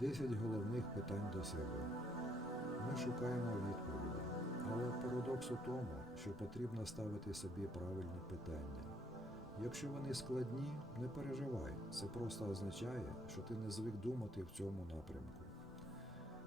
10 головних питань до себе. Ми шукаємо відповіді, але парадокс у тому, що потрібно ставити собі правильні питання. Якщо вони складні, не переживай, це просто означає, що ти не звик думати в цьому напрямку.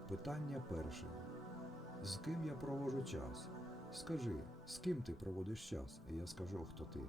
Питання перше. З ким я проводжу час? Скажи, з ким ти проводиш час, і я скажу, хто ти.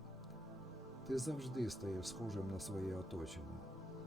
Ти завжди стаєш схожим на своє оточення.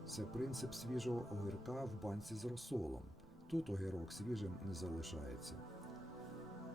Це принцип свіжого огірка в банці з розсолом. Тут огірок свіжим не залишається.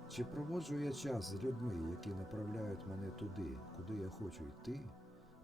Чи проводжу я час з людьми, які направляють мене туди, куди я хочу йти,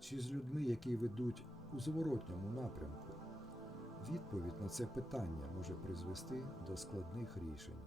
чи з людьми, які ведуть у зворотньому напрямку? Відповідь на це питання може призвести до складних рішень.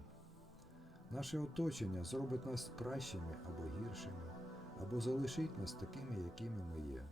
Наше оточення зробить нас кращими або гіршими, або залишить нас такими, якими ми є.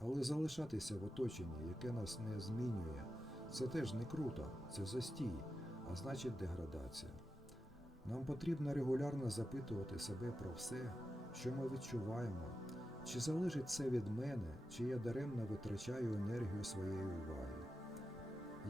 Але залишатися в оточенні, яке нас не змінює, це теж не круто, це застій, а значить деградація. Нам потрібно регулярно запитувати себе про все, що ми відчуваємо, чи залежить це від мене, чи я даремно витрачаю енергію своєї уваги.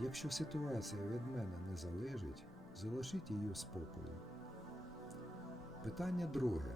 Якщо ситуація від мене не залежить, залишіть її в спокої. Питання друге.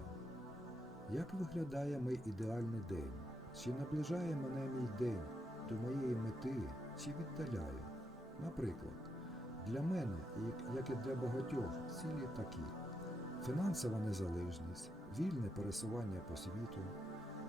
Як виглядає мій ідеальний день? Чи наближає мене мій день до моєї мети, чи віддаляє? Наприклад, для мене, як- і для багатьох, цілі такі: фінансова незалежність, вільне пересування по світу,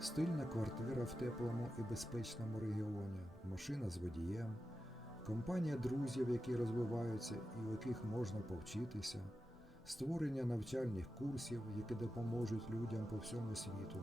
стильна квартира в теплому і безпечному регіоні, машина з водієм, компанія друзів, які розвиваються і у яких можна повчитися, створення навчальних курсів, які допоможуть людям по всьому світу,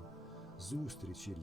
зустрічі,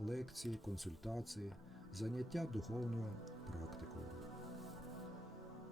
лекції, консультації, заняття духовною практикою.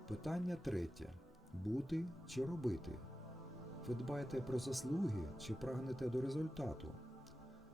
Питання третє. Бути чи робити? Ви дбаєте про заслуги чи прагнете до результату?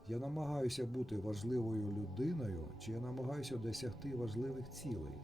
Я намагаюся бути важливою людиною, чи я намагаюся досягти важливих цілей?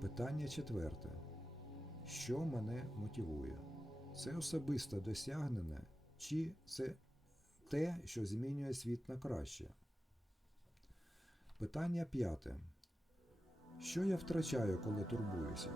Питання четверте. Що мене мотивує? Це особисте досягнене, чи це те, що змінює світ на краще? Питання п'яте. Що я втрачаю, коли турбуюся?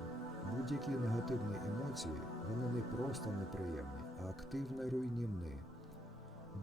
Будь-які негативні емоції, вони не просто неприємні, а активно руйнівні.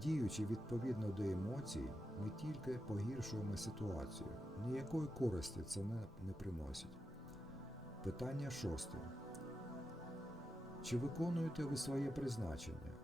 Діючи відповідно до емоцій, ми тільки погіршуємо ситуацію. Ніякої користі це не, не приносить. Питання шосте. Чи виконуєте ви своє призначення?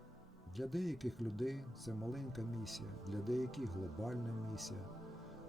Для деяких людей це маленька місія, для деяких глобальна місія.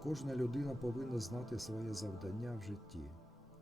Кожна людина повинна знати своє завдання в житті.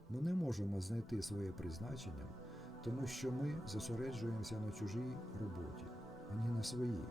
Ми не можемо знайти своє призначення, тому що ми зосереджуємося на чужій роботі, а не на своїй,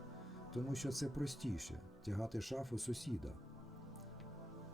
тому що це простіше тягати шафу сусіда.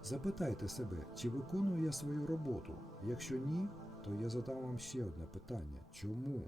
Запитайте себе, чи виконую я свою роботу? Якщо ні, то я задам вам ще одне питання. Чому?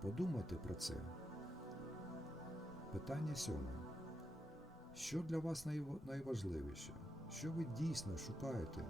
Подумайте про це. Питання сьоме. Що для вас найважливіше? Що ви дійсно шукаєте?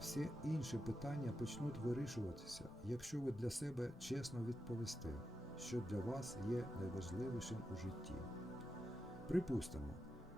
Всі інші питання почнуть вирішуватися, якщо ви для себе чесно відповісте, що для вас є найважливішим у житті. Припустимо,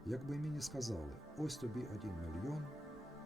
якби мені сказали, ось тобі один мільйон,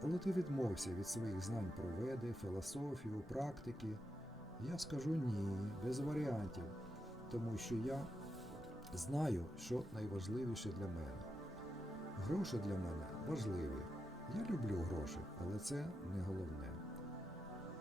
але ти відмовився від своїх знань про веди, філософію, практики, я скажу ні, без варіантів, тому що я знаю, що найважливіше для мене. Гроші для мене важливі. Я люблю гроші, але це не головне.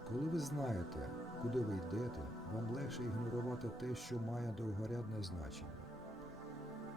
Коли ви знаєте, куди ви йдете, вам легше ігнорувати те, що має довгорядне значення.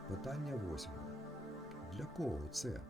Питання восьме. Для кого це?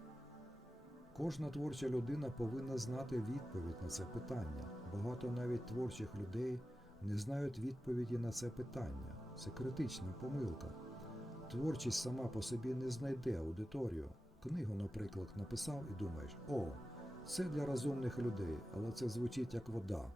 Кожна творча людина повинна знати відповідь на це питання. Багато навіть творчих людей не знають відповіді на це питання. Це критична помилка. Творчість сама по собі не знайде аудиторію. Книгу, наприклад, написав і думаєш, о, це для розумних людей, але це звучить як вода.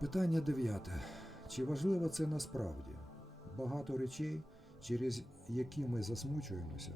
Питання дев'яте. Чи важливо це насправді? Багато речей, через які ми засмучуємося,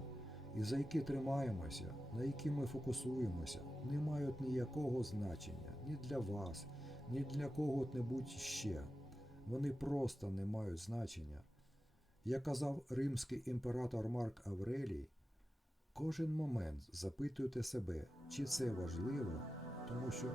і за які тримаємося, на які ми фокусуємося, не мають ніякого значення ні для вас, ні для кого-небудь ще. Вони просто не мають значення. Як казав римський імператор Марк Аврелій, кожен момент запитуйте себе, чи це важливо, тому що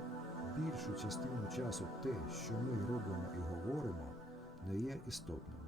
більшу частину часу те, що ми робимо і говоримо, не є істотним.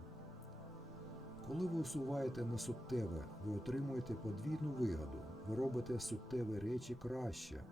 Коли ви усуваєте несуттєве, ви отримуєте подвійну вигоду, ви робите суттєві речі краще.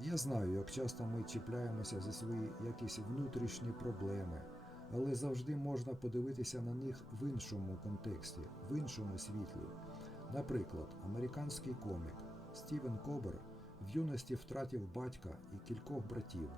Я знаю, як часто ми чіпляємося за свої якісь внутрішні проблеми, але завжди можна подивитися на них в іншому контексті, в іншому світлі. Наприклад, американський комік Стівен Кобер в юності втратив батька і кількох братів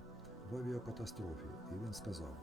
в авіакатастрофі, і він сказав: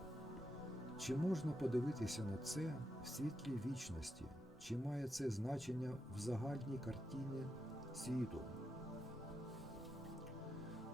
чи можна подивитися на це в світлі вічності, чи має це значення в загальній картині світу?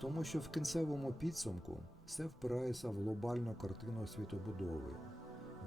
Тому що в кінцевому підсумку все впирається в глобальну картину світобудови,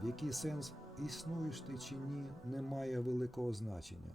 в який сенс існуєш ти чи ні, не має великого значення.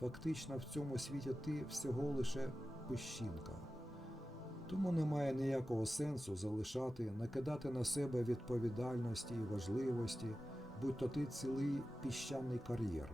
Фактично в цьому світі ти всього лише пищинка. Тому немає ніякого сенсу залишати, накидати на себе відповідальності і важливості, будь то ти цілий піщаний кар'єр.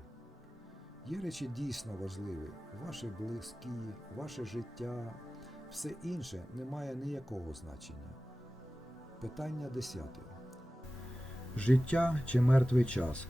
Є речі дійсно важливі, ваші близькі, ваше життя, все інше не має ніякого значення. Питання десяте. Життя чи мертвий час?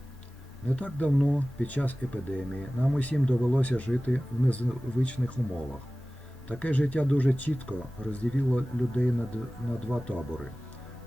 Не так давно, під час епідемії, нам усім довелося жити в незвичних умовах. Таке життя дуже чітко розділило людей на, на два табори.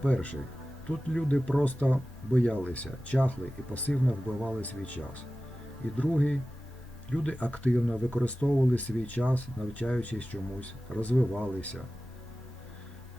Перший тут люди просто боялися, чахли і пасивно вбивали свій час. І другий люди активно використовували свій час, навчаючись чомусь, розвивалися.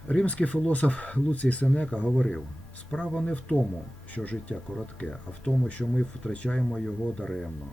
Римський філософ Луцій Сенека говорив: справа не в тому, що життя коротке, а в тому, що ми втрачаємо його даремно.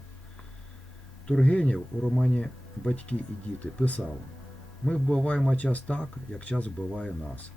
Тургенєв у романі Батьки і діти писав: Ми вбиваємо час так, як час вбиває нас.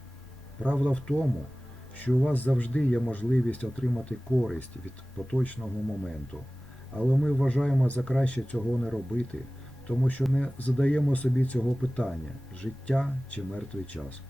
Правда в тому, що у вас завжди є можливість отримати користь від поточного моменту, але ми вважаємо за краще цього не робити, тому що не задаємо собі цього питання життя чи мертвий час.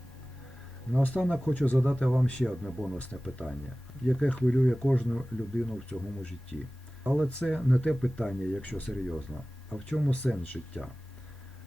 Наостанок хочу задати вам ще одне бонусне питання, яке хвилює кожну людину в цьому житті. Але це не те питання, якщо серйозно, а в чому сенс життя?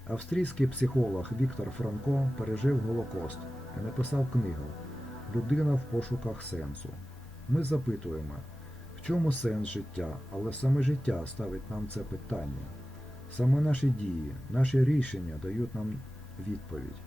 Австрійський психолог Віктор Франко пережив Голокост і написав книгу Людина в пошуках сенсу. Ми запитуємо, в чому сенс життя, але саме життя ставить нам це питання. Саме наші дії, наші рішення дають нам відповідь.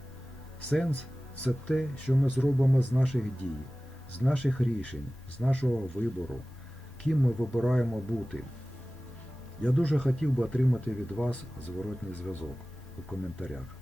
Сенс це те, що ми зробимо з наших дій, з наших рішень, з нашого вибору, ким ми вибираємо бути. Я дуже хотів би отримати від вас зворотній зв'язок у коментарях.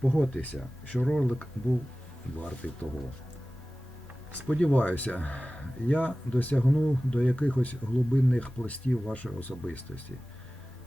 Погодьтеся, що ролик був вартий того. Сподіваюся, я досягну до якихось глибинних пластів вашої особистості.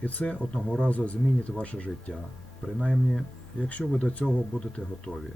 І це одного разу змінить ваше життя. Принаймні, якщо ви до цього будете готові,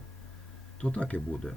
то так і буде.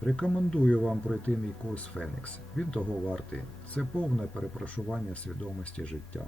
Рекомендую вам пройти мій курс Фенікс. Він того вартий. Це повне перепрошування свідомості життя.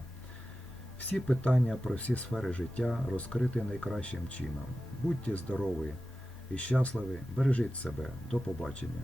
Всі питання про всі сфери життя розкриті найкращим чином. Будьте здорові і щасливі, бережіть себе. До побачення.